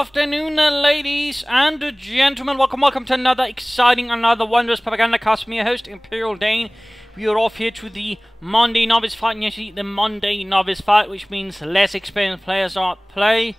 afternoon, uh, ladies and gentlemen. Welcome, welcome to another exciting, another wondrous Propagandacast. Me, your host, Imperial Dane. We are off here to the Monday Novice Fight. And yes, the Monday Novice Fight, which means less experienced players are at play.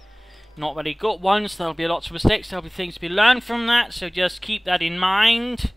Not very good ones. There'll be lots of mistakes. There'll be things to be learned from that. So just keep that in mind.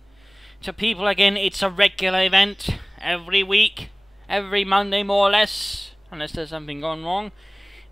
To people, again, it's a regular event every week, every Monday more or less, unless there's something gone wrong.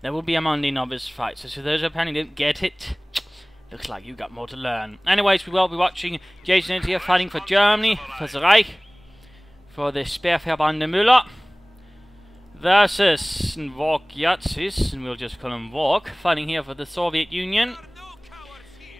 There will be a Monday novice fight, so, so those who apparently didn't get it, looks like you got more to learn. Anyways, we will be watching Jason here fighting for Germany, for the Reich, for the Speerverbande Müller, versus Vork Yatzis, and we'll just call him Vork, fighting here for the Soviet Union,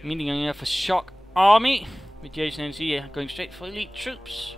meeting here for Shock Army, with Jason here going straight for elite troops.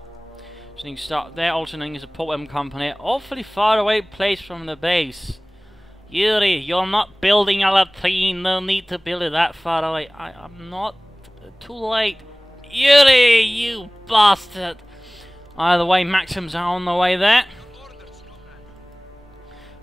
So you can start there, alternating as a Port company, awfully far away place from the base. Yuri, you're not building a latrine. No need to build it that far away. I, am not. Too late. Yuri, you bastard! Either way, Maxims on the way there.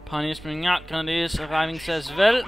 Pioneers bringing out, Grenadiers arriving says well.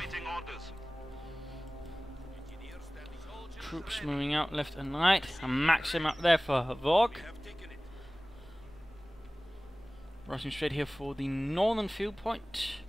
Troops moving out left and right. And Maxim up there for Vork. Rushing straight here for the northern field point.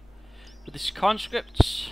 With this conscripts,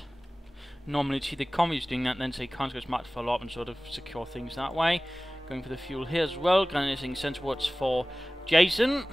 normally see the commies doing that, then say conscripts might follow up and sort of secure things that way. Going for the fuel here as well, granting centerwards for Jason.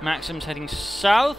Maxim's heading south.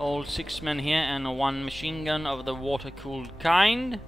All six men here and one machine gun of the water-cooled kind.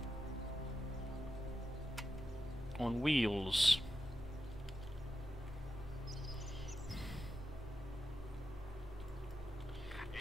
On wheels.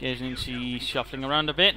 See shuffling around a bit.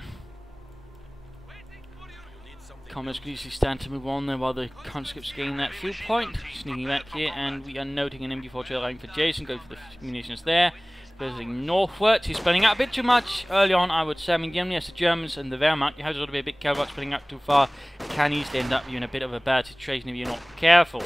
Commerce usually stand to move on there while the conscripts gain that field point. Sneaking back here, and we are noting an MG4 trail line for Jason, going for the munitions there. Going northwards, he's spreading out a bit too much early on, I would say. I mean, generally, as the Germans and the Wehrmacht, you have to be a bit careful about spreading out too far. can easily end up you in a bit of a bad situation if you're not careful.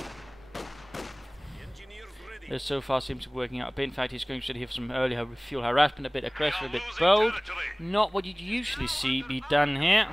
This so far seems to be working out a bit. In fact, he's going to have some early fuel harassment, a bit aggressive, a bit bold. Not what you'd usually see be done here.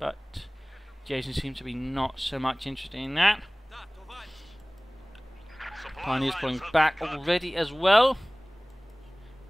But Jason seems to be not so much interested in that. Pioneer's pulling back already as well.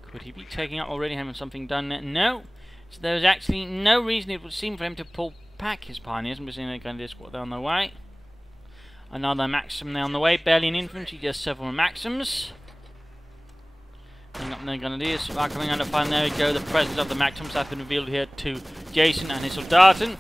Could he be taking up already, having something done there? No. So there's actually no reason it would seem for him to pull back his Pioneers. And we're seeing going to escort on their way. Another Maxim there on the way, barely an infantry, just several Maxims. Coming up there, Grenadiers are coming under fire. There we go. The presence of the Maxims has been revealed here to Jason and his Soldaten.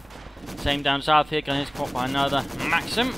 Same down south here, Grenadiers caught by another Maxim.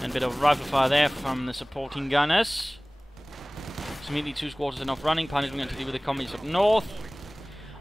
And a bit of rifle fire there from the supporting gunners. So immediately two squads are off running. Pioneers going to deal with the communists up north.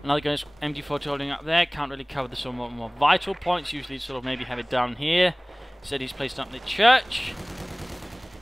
Another gunner's MG4 holding up there. Can't really cover the somewhat more vital points. Usually sort of maybe have it down here. Said he's placed up in the church,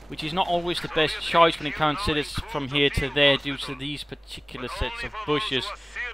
which is not always the best choice when it considers from here to there due to these particular sets of bushes,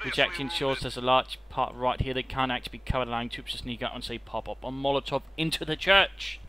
which actually ensures there's a large part right here that can't actually be covered, allowing troops to sneak out and say pop up on Molotov into the church.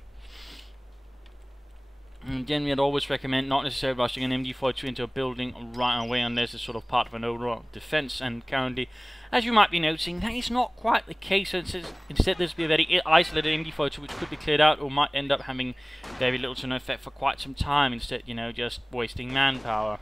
And again, we'd always recommend not necessarily rushing an MG42 into a building right away unless it's sort of part of an overall defense. And currently, as you might be noticing, that is not quite the case. Instead, there's be a very isolated MG42 which could be cleared out or might end up having very little to no effect for quite some time. Instead, you know, just wasting manpower.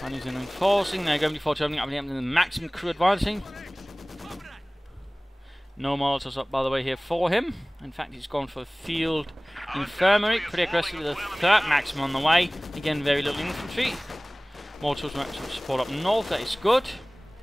And he's enforcing. They're going to be opening up the maximum crew advancing. No Molotovs up, by the way, here for him. In fact, he's gone for field infirmary. Pretty aggressive with a third maximum on the way. Again, very little infantry. Molotovs maximum support up north. That is good.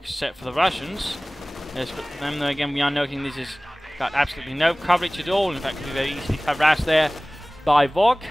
Except for the Russians. There's them, though, again, we are noting this has got absolutely no coverage at all. In fact, could be very easily harassed there by Vork.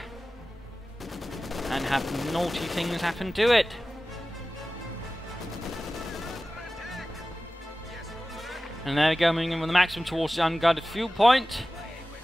And have naughty things happen to it. And there we go, moving in with the maximum towards the unguarded fuel point.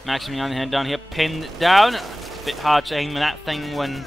Maximum on the hand down here, pinned down. A bit hard to aim with that thing when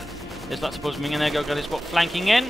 there's lots of moving in there. Go, got his spot flanking in,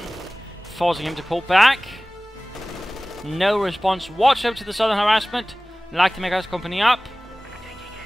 forcing him to pull back. No response whatsoever to the southern harassment. Like to make us company up.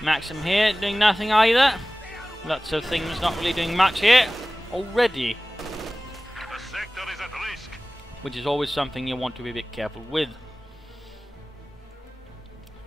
Maxim here doing nothing either. Lots of things not really doing much here already. which is always something you want to be a bit careful with.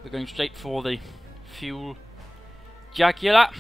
We're going straight for the fuel Jaguar.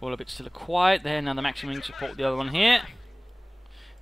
All a bit still quiet there. Now the maximum support the other one here.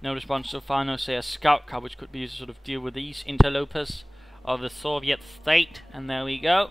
No response so far. No, say a scout car, which could be used to sort of deal with these interlopers of the Soviet state. And there we go.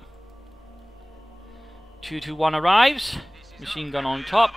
221 arrives. Machine gun on top.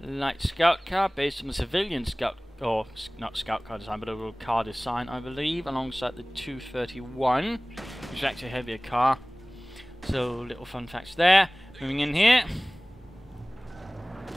Light scout car based on the civilian scout, or not scout car design, but a car design, I believe, alongside the 231, which is actually a heavier car. So, little fun facts there. Moving in here.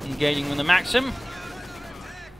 Engaging with the Maxim.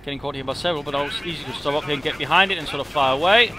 Getting caught here by several, but it's easy to stop up here and get behind it and sort of fly away.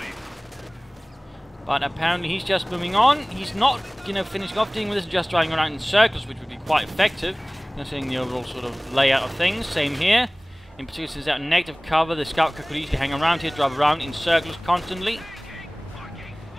But apparently he's just moving on. He's not, you know, finishing off dealing with this, just driving around in circles, which would be quite effective. Considering the overall sort of layout of things. Same here. In particular, since that negative cover, the scout could easily hang around here, drive around in circles constantly.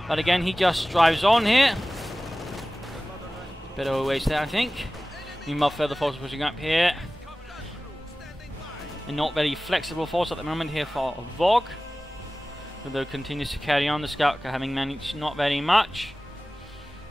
But again, he just drives on here. Bit of a waste there, I think. Meanwhile, further forces pushing up here. And not very flexible force at the moment here for Vogue. Although continues to carry on, the scout having managed not very much.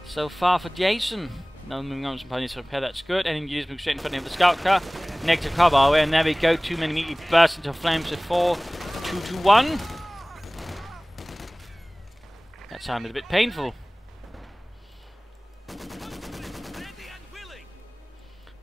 So far for Jason. Now moving on some pioneers to repair, that's good. And use move straight in front of the scout car. Negative cover, and there we go. Two men immediately burst into flames at 4, 2 to 1. That sounded a bit painful.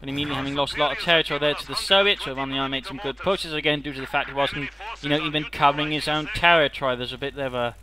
But immediately having lost a lot of territory there to the Soviets, so Von made some good pushes again due to the fact he wasn't, you know, even covering his own territory. There's a bit of a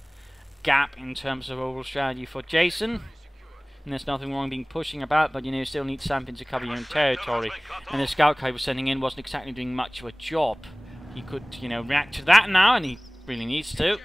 gap in terms of overall strategy for Jason. And there's nothing wrong being pushing about, but you know, you still need something to cover your own territory. And the scout guy was sending in wasn't exactly doing much of a job. He could, you know, react to that now, and he really needs to.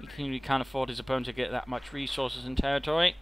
He clearly can't afford his opponent to get that much resources and territory.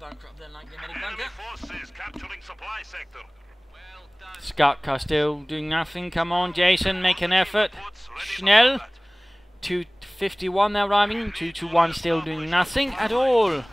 Bankrupt then like the american forces capturing supply sector Scout car still doing nothing. Come on, Jason, make an effort. Schnell. 251 now rhyming. 221 still doing nothing at all.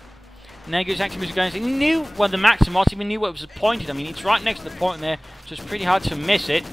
Nega's activity going. He knew where the Maxim was, even knew where it was pointed. I mean, it's right next to the point there, so it's pretty hard to miss it.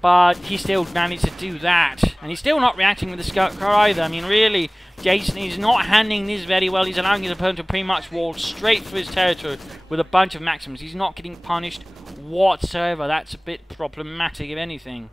But he still managed to do that. And he's still not reacting with the Scout car either. I mean, really, Jason is not handling this very well. He's allowing his opponent to pretty much walk straight through his territory with a bunch of Maxims. He's not getting punished whatsoever. That's a bit problematic, if anything.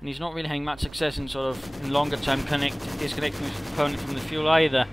and he's not really having much success in sort of in longer term connect disconnecting his opponent from the fuel either.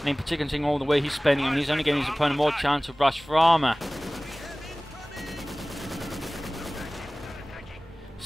And in particular, seeing all the way he's spending, and he's only giving his opponent more chance of rush for armor.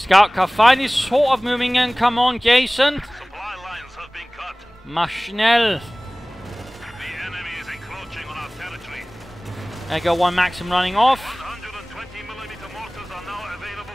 Scout car finally sort of moving in. Come on, Jason. Machnell. There go one Maxim running off.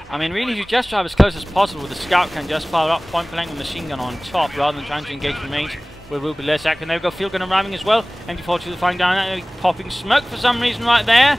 I mean, really, you just drive as close as possible with the scout can just fire up point blank with machine gun on top rather than trying to engage the range be less accurate. There we go, field gun arriving as well. MG42 flying down popping smoke for some reason right there.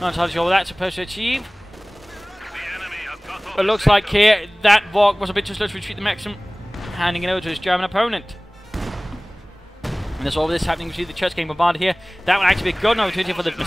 Not entirely sure what that's supposed to achieve. But looks like here that Vogue was a bit too slow to retreat the Maxim, handing it over to his German opponent. And there's all this happening. See the church getting bombarded here. That would actually be a good opportunity for the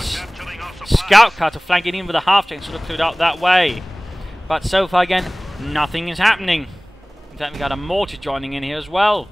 scout car to flank it in with a half tank, sort of cleared out that way. But so far again, nothing is happening. In fact, we got a mortar joining in here as well.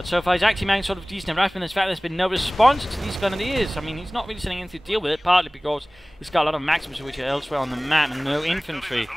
But so far he's actually managed sort of decent harassment. In fact, there's been no response to these grenadiers. I mean, he's not really sending anything to deal with it, partly because he's got a lot of maxims which are elsewhere on the map and no infantry.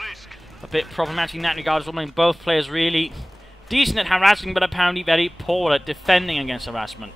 A bit problematic in that regard as well. I mean, both players really decent at harassing, but apparently very poor at defending against harassment.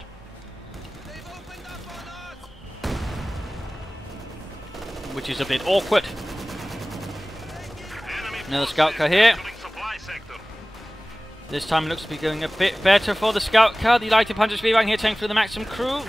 Which is a bit awkward. Another scout car here. This time it looks to be going a bit better for the scout car. The lighter puncher speed right here taking through the Maxim crew.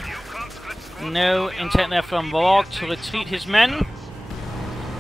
No intent there from Vogue to retreat his men.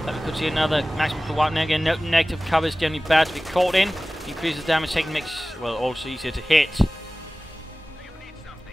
But we could see another Maxim crew wipe. Now again, no negative cover is generally bad to be caught in. Increases damage taken makes, well, also easier to hit.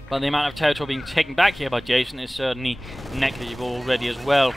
But the amount of territory being taken back here by Jason is certainly negligible already as well.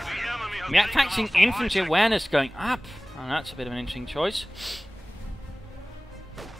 React faxing infantry awareness going up. And that's a bit of an interesting choice.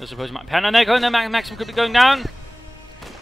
I suppose might pan there going, the Maxim could be going down.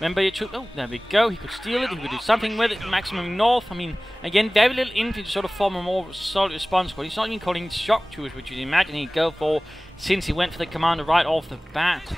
Remember your troop. Oh, there we go. He could steal it. He could do something with it. Maximum north. I mean, again, very little infantry to sort of form a more solid response squad. He's not even calling shock troopers, which you'd imagine he'd go for since he went for the commander right off the bat.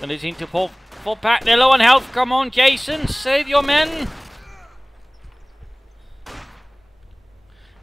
And they seem to pull, pull back. They're low on health. Come on, Jason. Save your men.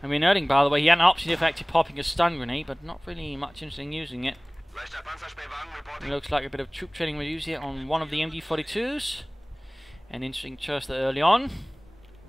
I mean, noting, by the way, he had an option of actually popping a stun grenade, but not really much interest in using it. It looks like a bit of troop training was used here on one of the MG42s. An interesting choice there early on.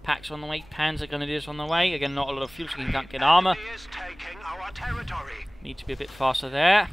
Packs on the way, Panzer Grenadiers on the way. Again, not a lot of fuel, so you can't get armour. Need to be a bit faster there.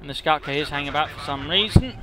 And the scout car is hanging about for some reason.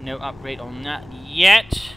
No upgrade on that yet.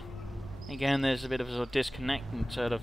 Again, there's a bit of a sort of disconnect in sort of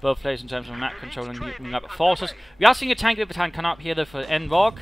both players in terms of map control and moving up forces. We are seeing a tank battalion come up here though for Nvog,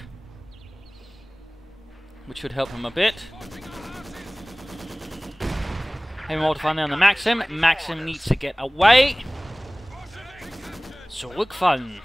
which should help him a bit. More to find there on the Maxim. Maxim needs to get away. So look Zurückfallen.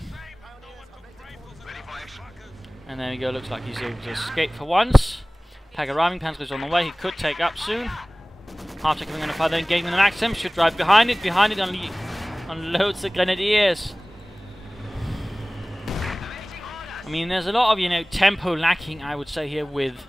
And there we go, looks like he's able to escape for once. Pack arriving, Panzer's on the way, he could take up soon. After coming on a further engagement the Maxim, should drive behind it, behind it only unloads of grenadiers. I mean, there's a lot of, you know, tempo lacking, I would say, here with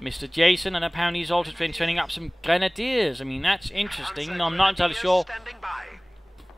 Mr. Jason, and apparently he's also been training up some grenadiers. I mean, that's interesting. No, I'm not entirely sure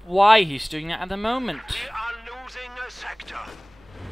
why he's doing that at the moment.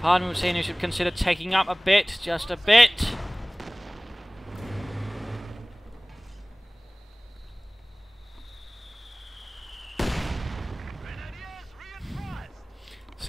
Pardon me saying you should consider taking up a bit, just a bit.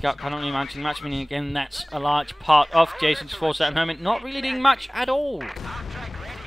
Scout currently mounting much, meaning again that's a large part of Jason's force at the moment. Not really doing much at all.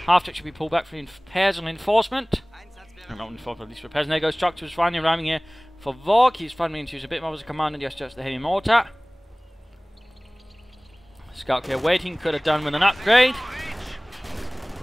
Half should be pulled back for repairs and enforcement. not enforcement, at least repairs. And there goes Structures finally arriving here for Vork. He's finally to use a bit more as a commander, just just the heavy mortar. Scout here waiting, could have done with an upgrade.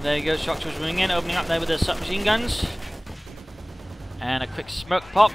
There you go, Structures moving in, opening up there with the submachine guns. And a quick smoke pop.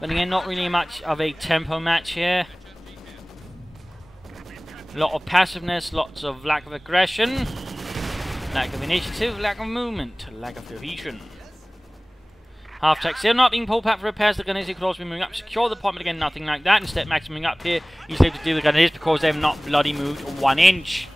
But again, not really much of a tempo match here. A lot of passiveness, lots of lack of aggression, lack of initiative, lack of movement, lack of cohesion. Half tech still not being pulled back for repairs. The Grenadiers could also be moving up, secure the point, again, nothing like that. Instead, maximum up here. He's able to do the Grenadiers because they've not bloody moved one inch.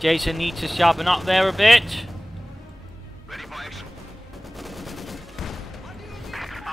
Jason needs to sharpen up there a bit.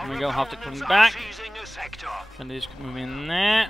We go, half to coming back. And just move in there.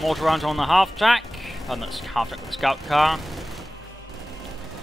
Mortar rounds on the half track. And that's half track the scout car.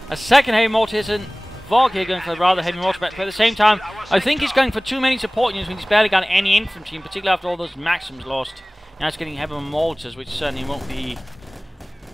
A second heavy mortar is in Vogue here going for a rather heavy mortar, but at the same time, I think he's going for too many support units when he's barely got any infantry, in particular after all those maxims lost. Now it's getting heavy mortars, which certainly won't be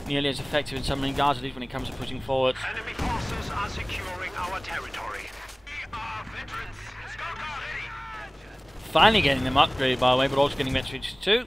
nearly as effective in some regards, at least when it comes to pushing forward. Enemy forces are securing our territory. Finally getting them upgraded, by the way, but also getting Metrics too.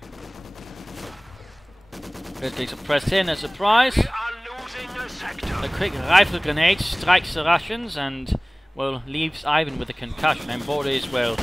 First getting suppressed in, a surprise. A quick rifle grenade strikes the Russians and, well, leaves Ivan with a concussion and Boris, well,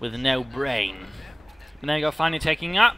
with no brain. And there you go, finally taking up.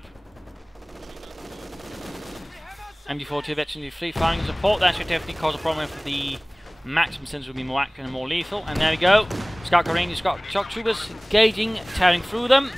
MG42 veteran free firing support. That should definitely cause a problem for the Maximum Sense will be more accurate and more lethal. And there we go. Scout Rangers got shock troopers engaging, tearing through them.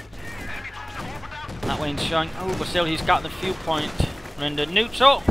That way in showing. Oh, but still he's got the fuel point rendered neutral.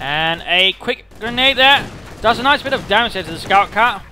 And a quick grenade there. Does a nice bit of damage to the scout car.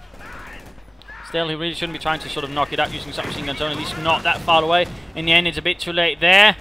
Still, he really shouldn't be trying to sort of knock it out using submachine guns, at least not that far away. In the end, it's a bit too late there.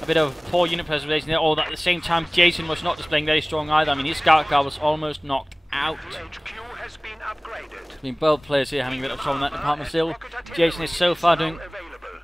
A bit of poor unit preservation there, although at the same time, Jason was not displaying very strong either. I mean, his scout car was almost knocked out. I mean, both players here having a bit of trouble in that department still. Jason is so far doing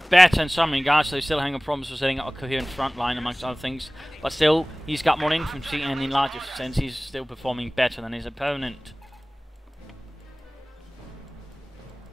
better in some regards, so he's still having a problem for setting up a coherent front line amongst other things. But still, he's got more infantry, and in larger sense, he's still performing better than his opponent.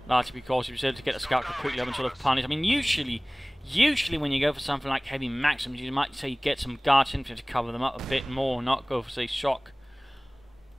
Largely because he was able to get a scout quickly up and sort of punish. I mean, usually, usually when you go for something like heavy maxims, you might say you get some guards infantry to cover them up a bit more, not go for, say, shock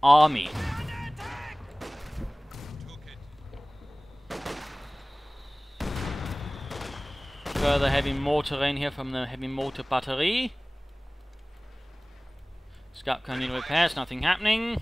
army. further heavy mortar in here from the heavy mortar battery. Scout cannon repairs, nothing happening.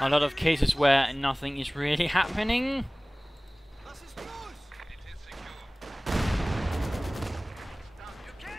A lot of cases where nothing is really happening.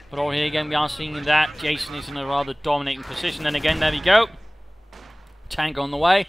But all here again we are seeing that Jason is in a rather dominating position. And again, there we go. Tank on the way.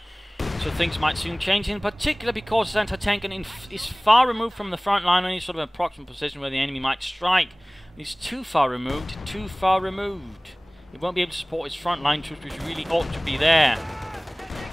So things might soon change, in particular because this anti-tank is far removed from the front line, only sort of an approximate position where the enemy might strike. He's too far removed, too far removed. He won't be able to support his front line troops, which really ought to be there.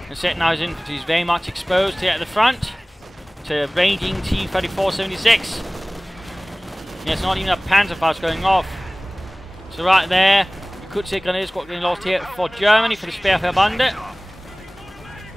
And set now his infantry is very much exposed here at the front to raging T-34/76. Yes, not even a Panzerfaust going off. So right there, you could see a grenade squad getting lost here for Germany for the Speerverbande.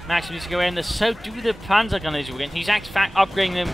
Max needs to go in there, so do the Panzer Grenadiers again. He's in fact upgrading them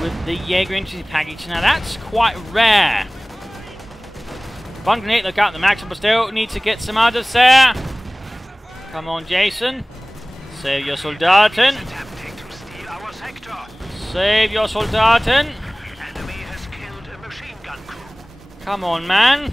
with the Jaeger infantry package. Now that's quite rare. One grenade, look out, the Maxim, but still needs to get some out of there. Come on, Jason. Save your Soldaten. Save your Soldaten. Come on, man.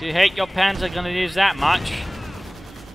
Do you hate your Panzer Grenadiers that much?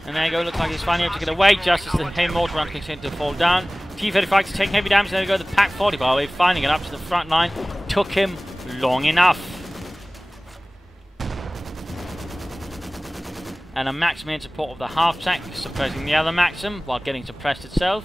And there you go, looks like he's finally able to get away just as the heavy mortar round continues to fall down. T-35 is taking heavy damage, there you go, the Pak-40 by the way, finding it up to the front line. Took him long enough. And a Maxim in support of the half tank, suppressing the other Maxim while getting suppressed itself.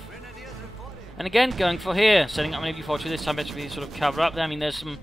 And again, going for here, setting up an MG42 this time, better sort of cover up there. I mean, there's some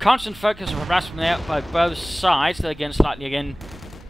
Constant focus of harassment by both sides. Though again, slightly again,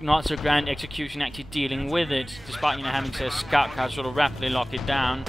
not so grand execution actually dealing with it, despite you know having to scout car sort of rapidly lock it down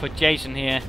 for Jason here.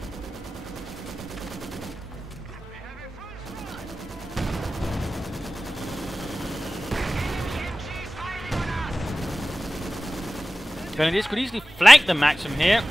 Grenadiers could easily flank the Maxim here.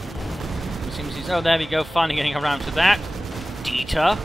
It seems he's, oh there we go, finally getting around to that. Dieter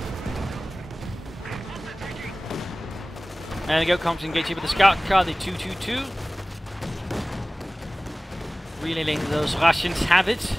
And go, here with the scout car, the 222. Really letting those Russians have it.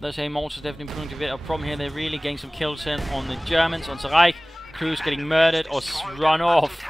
Those aim also definitely proving to be a problem here. They're really getting some kills in on the Germans, on Reich. Crews getting murdered or run off.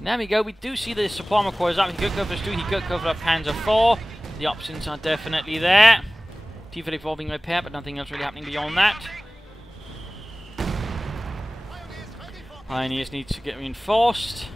There we go. We do see the supply core is up. He could for 2, he could for a Panzer 4. The options are definitely there. T-34 being repaired, but nothing else really happening beyond that. Pioneers need to get reinforced.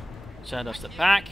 Send us the pack.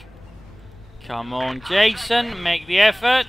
Come on, Jason, make the effort.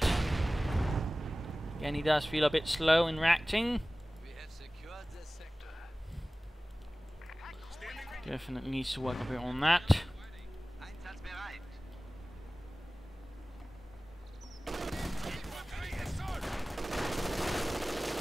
Again, he does feel a bit slow in reacting. Definitely needs to work a bit on that.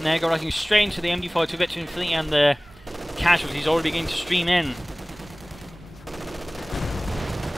Now go rushing straight into the MG42 veteran fleet and the casualties already beginning to stream in.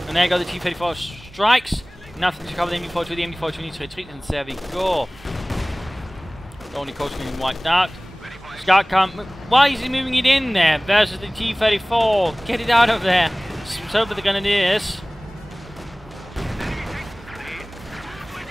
And there go the T-34 strikes. Nothing to cover the MG42. The MG42 needs to retreat, and there we go. The only coach being wiped out. Scout can't... Why is he moving it in there versus the T-34? Get it out of there. So for the Grenadiers.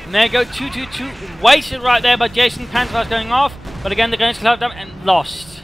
And there go 222. Wasted right there by Jason. Panzerfaust going off. But again, the Grenadiers clubbed up and lost.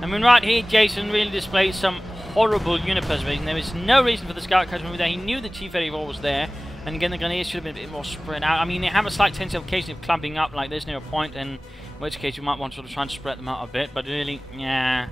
I mean, right here, Jason really displays some horrible unit preservation. There was no reason for the scout to move there. He knew the T-34 was there. And again, the Grenadiers should have been a bit more spread out. I mean, they have a slight tendency of occasionally clumping up like this near a point, in which case you might want to sort of try and spread them out a bit. But really, yeah.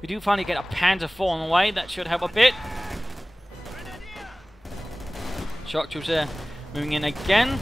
We do finally get a Panzer 4 on the way. That should help a bit. Shock troops there moving in again.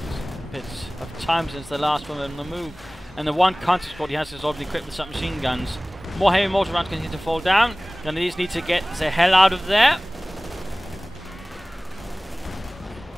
A bit of time since the last one on the move. And the one counter squad he has is obviously equipped with submachine guns. More heavy mortar rounds continue to fall down. Grenadiers need to get the hell out of there.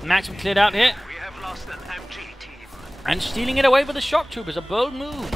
Maxim cleared out here. We have lost an MG team. And stealing it away with the shock troopers. A bold move.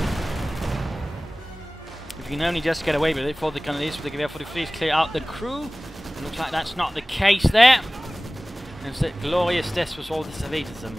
If you can only just get away with it for the Grenadiers with the Gewehr 43 clear out the crew. It looks like that's not the case there. it's Instead, glorious death was all the Sovietism.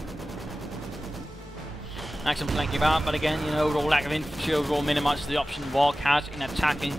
Maxim flanking out, but again, you know, overall lack of infantry overall minimizes the option Walk has in attacking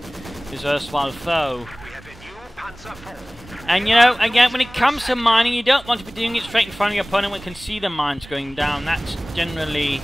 his erstwhile foe. And you know, again, when it comes to mining, you don't want to be doing it straight in front of your opponent when you can see the mines going down. That's generally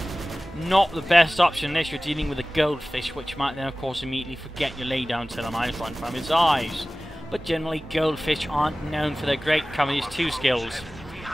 not the best option unless you're dealing with a goldfish, which might then, of course, immediately forget your laydown Tellermines right in front from its eyes. But generally, goldfish aren't known for their great cover these two skills.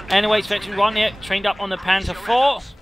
Anyways, Veteran Ron here, trained up on the Panzer IV.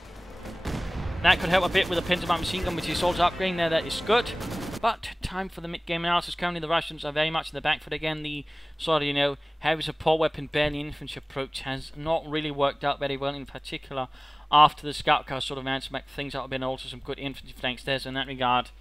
That could help a bit with the Pintermite machine gun, which is also upgrading there, that is good. But time for the mid-game analysis. Currently, the Russians are very much in the back foot again. The sort of, you know, heavy support weapon, barely infantry approach has not really worked out very well, in particular after the scout car sort of managed to make things bit, and also some good infantry flanks there. So in that regard,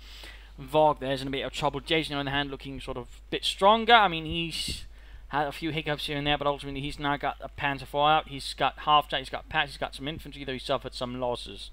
Vogue there's in a bit of trouble. Jason, on the hand, looking sort of a bit stronger. I mean, he's had a few hiccups here and there, but ultimately he's now got a Panzer IV out. He's got half jack, he's got patch, he's got some infantry, though he suffered some losses.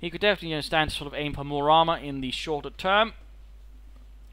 He could definitely you know, stand to sort of aim for more armor in the shorter term.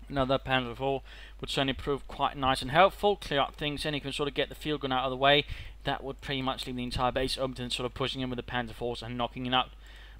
Another Panzer IV would certainly prove quite nice and helpful. Clear up things, and he can sort of get the field gun out of the way. That would pretty much leave the entire base open and sort of pushing in with the Panzer IVs and knocking it out.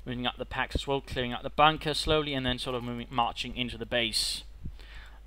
Moving up the packs as well, clearing out the bunker slowly, and then sort of moving, marching into the base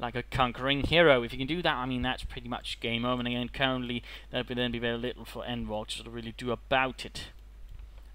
like a conquering hero. If you can do that, I mean, that's pretty much game over. And again, currently, there would then be very little for Nvog to sort of really do about it.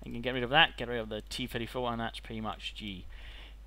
You can get rid of that, get rid of the T-34, and that's pretty much G.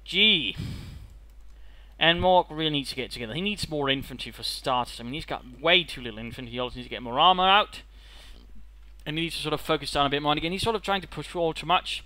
G. And Mork really needs to get together. He needs more infantry for starters. I mean, he's got way too little infantry. He also needs to get more armor out. And he needs to sort of focus down a bit more. And again, he's sort of trying to push forward too much.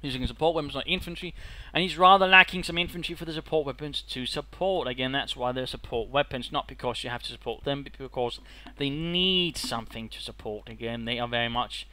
Using support weapons, not infantry. And he's rather lacking some infantry for the support weapons to support. Again, that's why they're support weapons. Not because you have to support them, but because they need something to support. Again, they are very much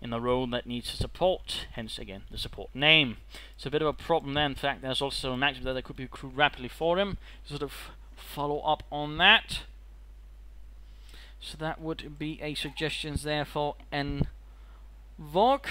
in the role that needs to support, hence again the support name. It's a bit of a problem there. In fact, there's also a maximum that could be accrued rapidly for him. Sort of follow up on that. So that would be a suggestions there for N Vogue.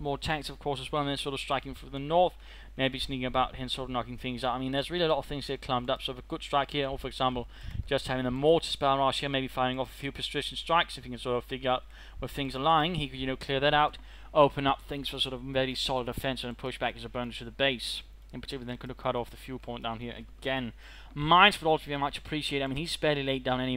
More tanks, of course, as well, and then sort of striking from the north maybe sneaking about him, sort of knocking things out. I mean, there's really a lot of things here climbed up. So, a good strike here, or for example, just having a mortar spell rush here, maybe firing off a few precision strikes. If he can sort of figure out where things are lying, he could, you know, clear that out, open up things for sort of very solid defense and push back his opponent to the base. In particular, then could have cut off the fuel point down here again. Mines would also be much appreciated. I mean, he's barely laid down any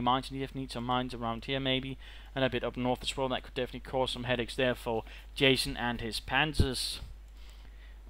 mines, and he definitely needs some mines around here, maybe, and a bit up north as well. That could definitely cause some headaches there for Jason and his panzers.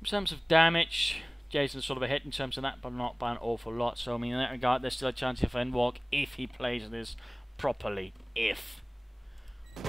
In terms of damage, Jason's sort of ahead in terms of that, but not by an awful lot. So, I mean, in that regard, there's still a chance for Nvog if he plays this properly. If.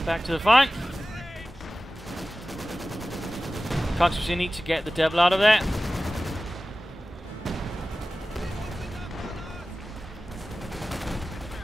Back to the fight. Constantly need to get the devil out of there.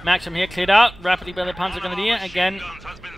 Maxim here cleared out rapidly by the Panzer Grenadier. Again,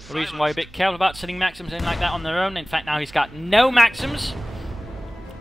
the reason why we're a bit careful about sending Maxims in like that on their own. In fact, now he's got no Maxims.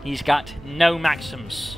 He's got no Maxims.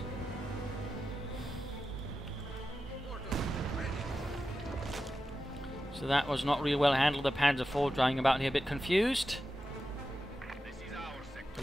So that was not really well handled. The Panzer IV driving about here a bit confused.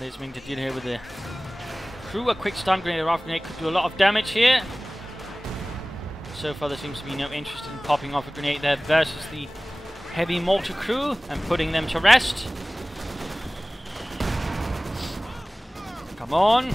Leads me to deal here with the crew. A quick stun grenade or off grenade could do a lot of damage here. So far there seems to be no interest in popping off a grenade there versus the heavy mortar crew and putting them to rest. Come on.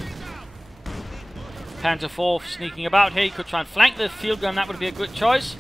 Panzer IV sneaking about here. He could try and flank the field gun. That would be a good choice.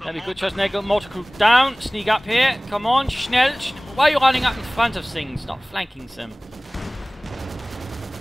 That'd be a good choice. There go crew down. Sneak up here. Come on. Schnell. Why are you running up in front of things? Not flanking them.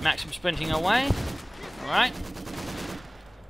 Maxim sprinting away. Alright.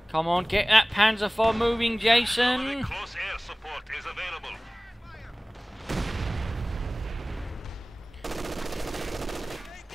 Come on. Get that Panzer IV moving, Jason.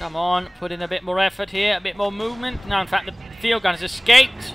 Come on, put in a bit more effort here, a bit more movement. Now, in fact, the field gun has escaped.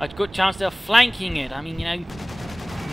A good chance they're flanking it. I mean, you know,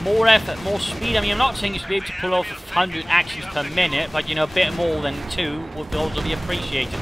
more effort, more speed. I mean, I'm not saying you should be able to pull off 100 actions per minute, but, you know, a bit more than two would also be appreciated.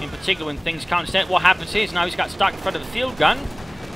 In particular, when things can't set. What happens is now he's got stuck in front of the field gun.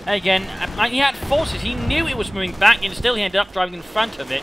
Again, uh, he had forces. He knew it was moving back, and still he ended up driving in front of it.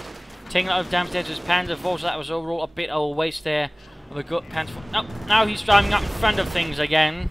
Taking a lot of damage to his Panzer so that was overall a bit of a waste there of a gut pants. Oh, now he's driving up in front of things again.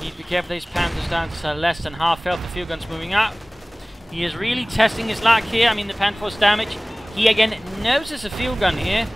Need to be careful these Panthers down to less than half health. The field gun's moving up. He is really testing his luck here. I mean, the Panther's damage. He again knows there's a field gun here.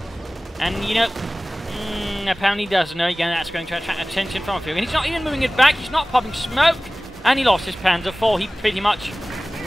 And, you know, mm, apparently doesn't know. Again, that's going to attract attention from a field gun. He's not even moving it back. He's not popping smoke. And he lost his Panzer IV. He pretty much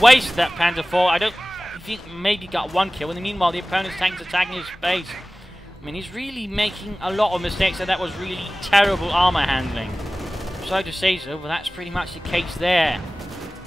wasted that Panzer IV. I don't think maybe got one kill. In the meanwhile, the opponent's tank's attacking his base. I mean, he's really making a lot of mistakes, and that was really terrible armor handling. Sorry to say so, but that's pretty much the case there.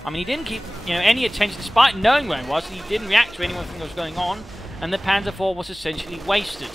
I mean, he didn't keep, you know, any attention, despite knowing where he was, he didn't react to anything that was going on, and the Panzer IV was essentially wasted.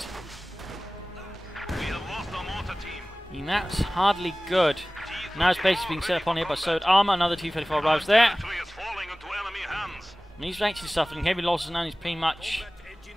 We have lost our mortar team. And that's hardly good. Now his base is being set upon here by Sowed Armour, another T-34 arrives there. Victory is falling into enemy hands. And he's actually suffering heavy losses now, he's pretty much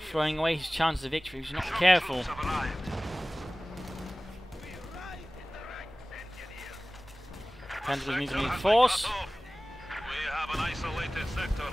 throwing away his chances of victory if he's not careful. Arrived. Needs to reinforce. We have an isolated sector.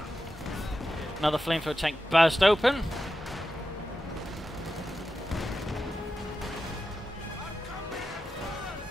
Another flamethrower tank burst open.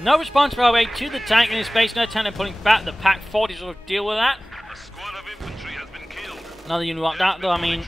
No response by our way to the tank in his base, no tank pulling back. The Pak 40 sort of deal with that. A squad of infantry has been killed. Another unit wiped out though, I mean,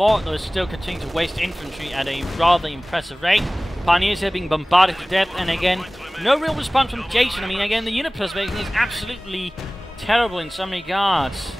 Though is still continuing to waste infantry at a rather impressive rate. Pioneers are being bombarded to death, and again, no real response from Jason. I mean, again, the unit preservation is absolutely terrible in some regards.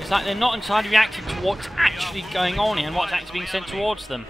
It's like they're not entirely reacting to what's actually going on here and what's actually being sent towards them.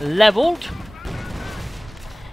Leveled.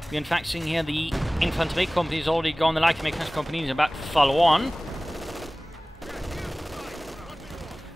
We're in fact seeing here the infantry company has already gone, the light mechanics company is about to follow on.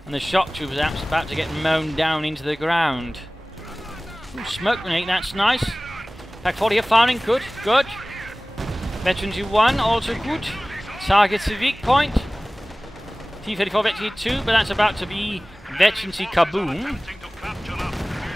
And the shock troopers are about to get mown down into the ground. Ooh, smoke grenade, that's nice. Pak 40 here firing, good, good. Veterans U1, also good. Targets a weak point. T-34 Veteran 2, but that's about to be Veterancy Kaboom.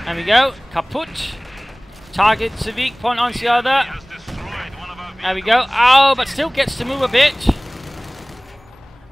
There we go, kaput. Targets a weak point on the other. Has destroyed one of our There we go. Oh, but still gets to move a bit.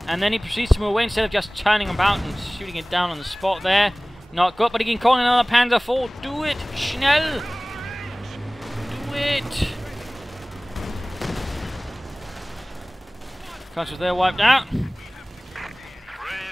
And then he proceeds to move away instead of just turning about and shooting it down on the spot there. Not good, but he can call another Panzer IV. Do it, Schnell. Do it. Countries there wiped out.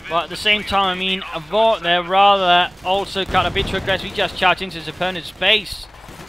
But at the same time, I mean, Vought there rather also got a bit too aggressive. He just charged into his opponent's base.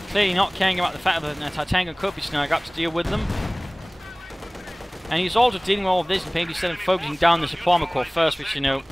Clearly not caring about the fact that the Titanic could be snug up to deal with them. And he's also dealing with all of this and maybe instead of focusing down the Suprema Corps first, which, you know,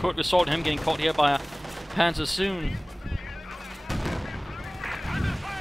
could result to him getting caught here by a Panzer soon.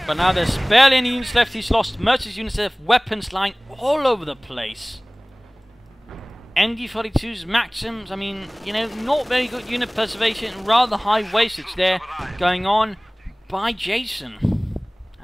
But now there's barely any units left. He's lost his units. Have weapons lying all over the place. MG42's Maxims, I mean, you know, not very good unit preservation, and rather high wastage there going on by Jason.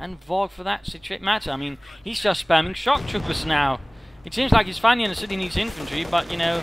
And Vogue for that matter. I mean, he's just spamming shock troopers now. It seems like he's finally in the city needs infantry, but, you know,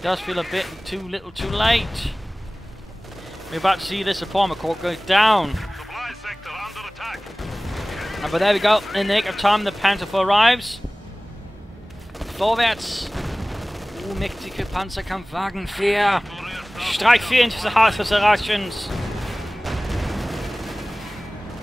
does feel a bit too little too late. We're about to see this Apollo Corps go down. supply sector under attack. Uh, but there we go. In the nick of time, the Panzer IV arrives. Vorwärts. Oh, mächtige Panzerkampfwagen 4. Strike 4 into the heart of the Russians.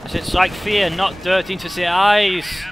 I said strike 4, not dirt into the eyes.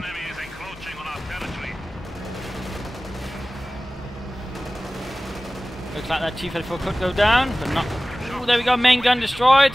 Looks like that T-34 could go down, but not... Ooh, there we go, main gun destroyed.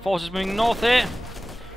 Forces moving north here.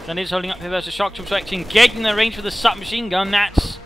Then is holding up here versus shock troops, actually engaging the range with the submachine gun. That's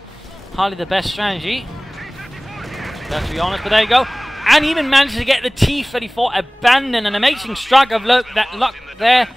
hardly the best strategy. Let's be honest, but there you go. And even manages to get the T-34 abandoned. An amazing strike of luck, that luck there,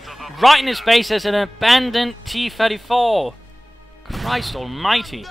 right in his face as an abandoned T-34. Christ almighty.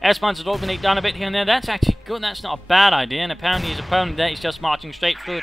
S-Mines has alternate down a bit here and there. That's actually good. That's not a bad idea. And apparently his opponent there is just marching straight through.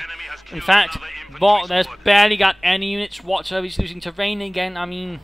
In fact, Bot there's barely got any units whatsoever. He's losing terrain again. I mean,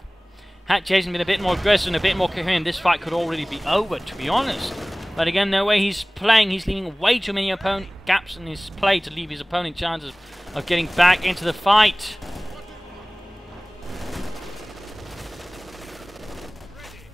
had Jason been a bit more aggressive and a bit more coherent, this fight could already be over, to be honest. But again, the way he's playing, he's leaving way too many opponent gaps in his play to leave his opponent chances of getting back into the fight.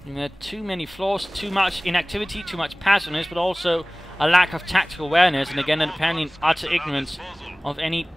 Are too many flaws, too much inactivity, too much passiveness, but also a lack of tactical awareness, and again, an apparently an utter ignorance of any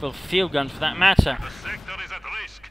well, field guns for that matter. The sector is at risk.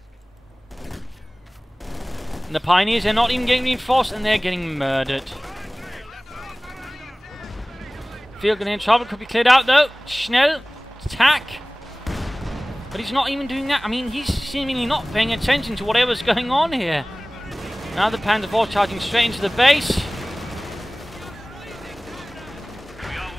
And the Pioneers are not even getting reinforced, and they're getting murdered. Field gun in trouble, could be cleared out though. Schnell, attack. But he's not even doing that. I mean, he's seemingly not paying attention to whatever's going on here. Now the Panzer IV charging straight into the base.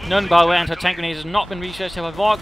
None, by the way, anti-tank grenades has not been researched by Nvog.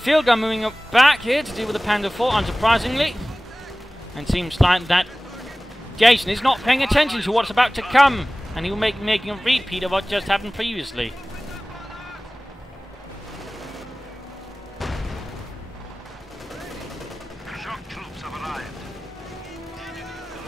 field gun moving up back here to deal with the Panzer 4, unsurprisingly. And seems like that Jason is not paying attention to what's about to come. And he will make making a repeat of what just happened previously.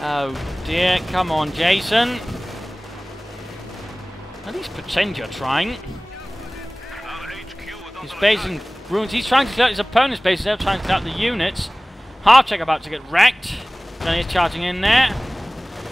Oh dear, come on Jason. At least pretend you're trying. Base attack. ruins. He's trying to clear his opponent's base of trying to clear out the units. Half-track about to get wrecked. Then he's charging in there.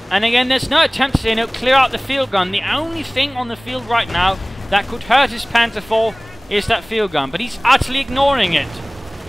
And again, there's no attempt to you know, clear out the field gun. The only thing on the field right now that could hurt his Panzer 4 is that field gun. But he's utterly ignoring it.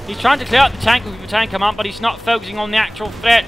He's trying to clear out the tank with the tank command, but he's not focusing on the actual threat.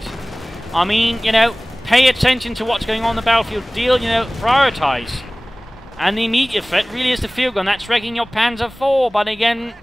I mean, you know, pay attention to what's going on in the battlefield. Deal, you know, prioritize. And the immediate threat really is the field gun. That's wrecking your Panzer 4. But again,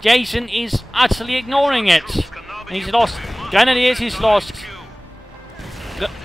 Jason is utterly ignoring it. And he's lost Grenadiers, he's lost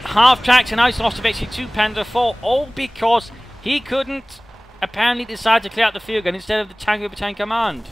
half tracks, and now he's lost basically two Panzer 4. All because he couldn't apparently decide to clear out the field gun instead of the tank over tank command.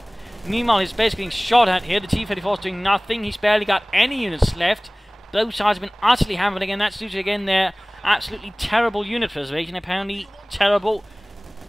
Meanwhile, he's basically shot at here. The T-34 is doing nothing. He's barely got any units left. Both sides have been utterly hammered again. That's due to, again, their absolutely terrible unit preservation. Apparently terrible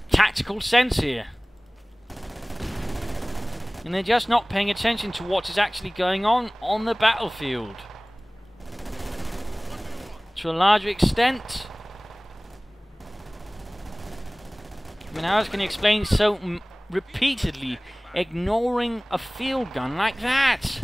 tactical sense here. And they're just not paying attention to what is actually going on on the battlefield. To a larger extent. I mean, how else can you explain so repeatedly ignoring a field gun like that?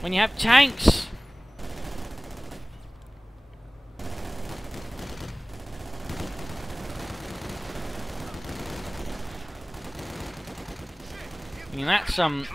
When you have tanks. I mean, that's some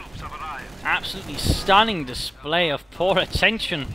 absolutely stunning display of poor attention.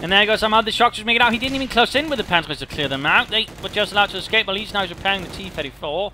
And there goes some other just make out. He didn't even close in with the Panthers to clear them out. They were just allowed to escape. At least now he's repairing the T-34.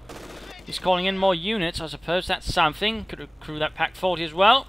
He's calling in more units. I suppose that's something. Could recruit that Pak 40 as well.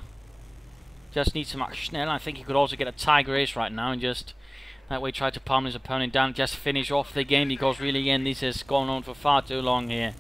Just needs some Schnell. I think he could also get a Tiger Ace right now and just that way try to palm his opponent down. Just finish off the game because really again this has gone on for far too long here.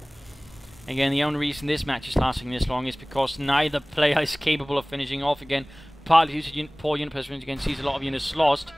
Again, the only reason this match is lasting this long is because neither player is capable of finishing off again. Partly due to un poor unit preference again sees a lot of units lost,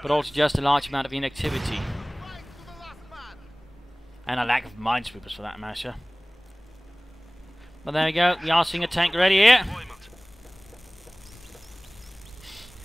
but also just a large amount of inactivity. And a lack of minesweepers for that matter. But there we go, are seeing a tank ready here.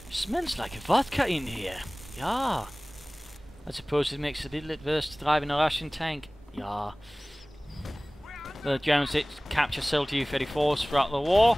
Smells like a vodka in here. Yeah. I suppose it makes a little adverse to driving a Russian tank. Yeah. The Germans did capture several T-34s throughout the war.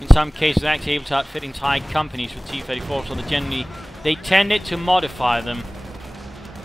In some cases, they're actually able to outfit entire companies with T-34s, so they generally they tended to modify them.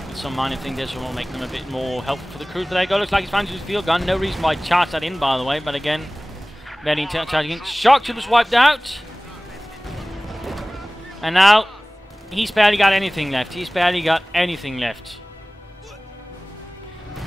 With some minor things, this will make them a bit more helpful for the crews. But there go. Looks like he's found his field gun. No reason why he charged that in, by the way. But again, very intent charging in. Shock was wiped out. And now, he's barely got anything left. He's barely got anything left.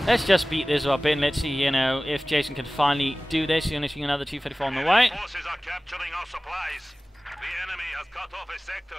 Let's just beat this up and let's see, you know, if Jason can finally do this. You're seeing another T-34 on the way. Forces are capturing our supplies. The enemy has cut off a sector.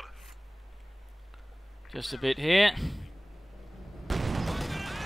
Just a bit here.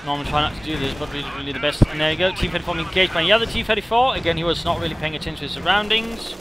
Normally try not to do this, but really, really the best. And there you go, T-34 engaged by the other T-34. Again, he was not really paying attention to his surroundings.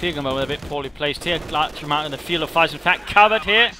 Gun with a bit poorly placed here. Large amount in the field of fire in fact covered here.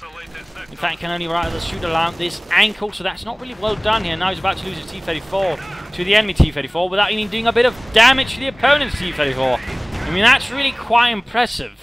In fact, can only the shoot around this ankle, so that's not really well done here. Now he's about to lose his T-34 to the enemy T-34 without even doing a bit of damage to the opponent's T-34. I mean, that's really quite impressive,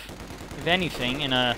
if anything, in a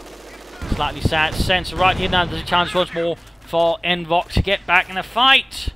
slightly sad sense. Right here now, there's a chance once more for Nvog to get back in the fight.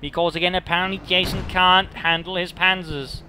Because, again, apparently Jason can't handle his panzers.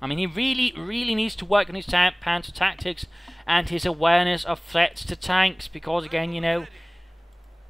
I mean, he really, really needs to work on his panzer tactics and his awareness of threats to tanks. Because, again, you know,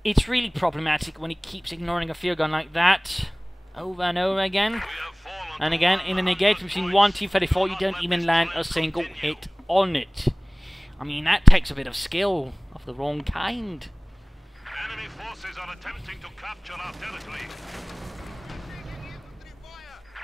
it's really problematic when he keeps ignoring a field gun like that over and over again. We have fallen And again, in an of engagement between one T-34, you don't even land a single hit on it. I mean, that takes a bit of skill of the wrong kind. Enemy forces are attempting to capture our territory.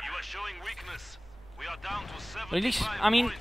You are showing weakness. We are down to. But at least, I mean,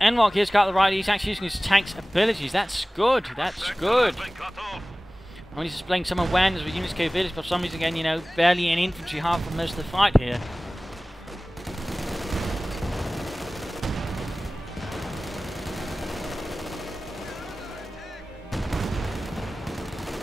Nvog here's got the right, he's actually using his tank's abilities. That's good, that's good. I mean, he's displaying some awareness with units capabilities, but for some reason, again, you know, barely any infantry half for most of the fight here.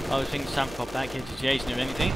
Oh, I was thinking Sam pop back into Jason if anything.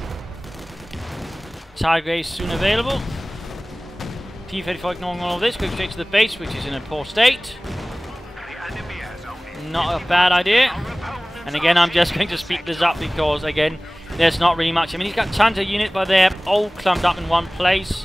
Tiger Ace soon available. T-34 ignoring all of this, going straight to the base, which is in a poor state. Not a bad idea. And again, I'm just going to speed this up because, again, there's not really much. I mean, he's got tons of units, but they're all clumped up in one place.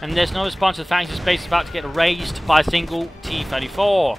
And there's no response to the fact his base is about to get raised by a single T-34.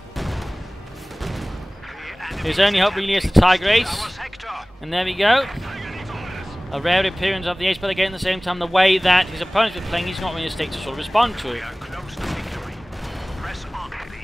His only hope really is the Tiger. And there we go. A rare appearance of the ace, but again, at the same time, the way that his opponent's been playing, he's not really a state to sort of respond to it.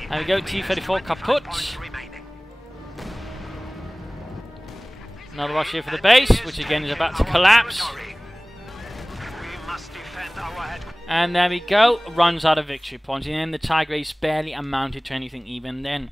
There we go, T-34 kaput. Another rush here for the base, which again is about to collapse. And there we go, runs out of victory points. And then the Tiger barely amounted to anything even then.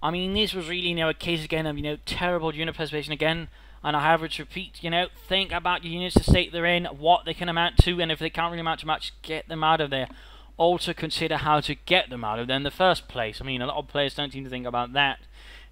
I mean, this was really, you a case again of, you know, terrible unit preservation again. And I have repeat, you know, think about your units, the state they're in, what they can amount to, and if they can't really amount to much, get them out of there. Also consider how to get them out of there in the first place. I mean, a lot of players don't seem to think about that.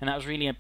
And that was really a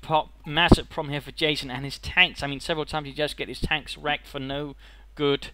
massive problem here for Jason and his tanks. I mean, several times he just get his tanks wrecked for no good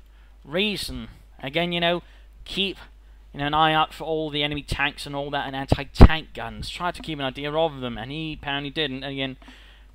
reason. Again, you know, keep you know, an eye out for all the enemy tanks and all that, and anti-tank guns. Try to keep an idea of them, and he apparently didn't. Again,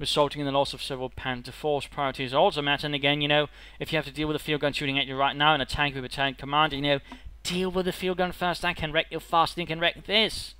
resulting in the loss of several Panther Force priorities also matter. And again, you know, if you have to deal with a field gun shooting at you right now and a tank with a tank commander, you know, deal with the field gun first. That can wreck your faster than can wreck this.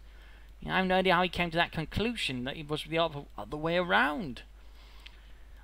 You know, I have no idea how he came to that conclusion that it was the other, other way around.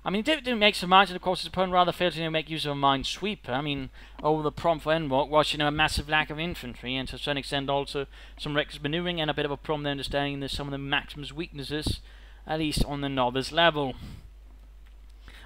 I mean, he did, didn't make some minds, and of course his opponent rather failed to you know, make use of a minesweeper. I mean, over the prompt for Nvog was, you know, a massive lack of infantry, and to a certain extent also some reckless maneuvering, and a bit of a problem there understanding some of the Maxim's weaknesses at least on the novice level.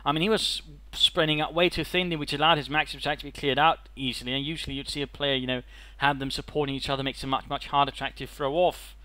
I mean, he was spreading out way too thinly, which allowed his maxims to actually be cleared out easily. And usually you'd see a player, you know, have them supporting each other, makes them much, much harder to throw off,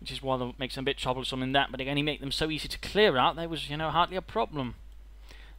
which is why it makes them a bit troublesome in that. But again, he made them so easy to clear out, there was, you know, hardly a problem.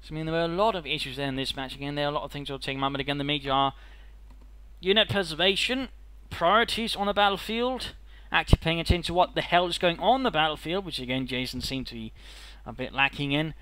So, I mean, there were a lot of issues there in this match. Again, there are a lot of things that will take a moment. But again, the major are unit preservation, priorities on the battlefield, actually paying attention to what the hell is going on the battlefield, which again Jason seemed to be a bit lacking in,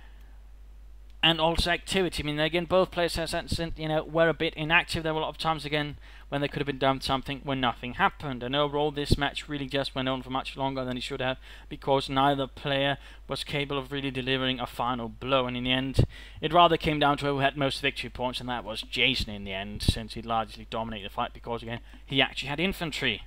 and also activity. I mean, again, both players have you know were a bit inactive. There were a lot of times again when they could have been done something when nothing happened. And overall, this match really just went on for much longer than it should have because neither player was capable of really delivering a final blow. And in the end, it rather came down to who had most victory points, and that was Jason in the end, since he largely dominated the fight because again he actually had infantry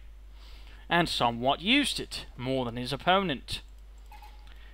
and somewhat used it, more than his opponent.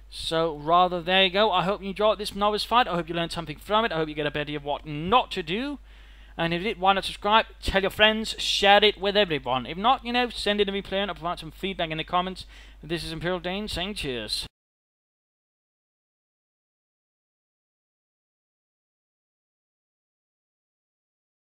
So, rather, there you go. I hope you enjoyed this novice fight. I hope you learned something from it. I hope you get a better idea of what not to do. And if you did, why not subscribe, tell your friends, share it with everyone. If not, you know, send it to me player and I'll provide some feedback in the comments. This is Imperial Dane saying cheers.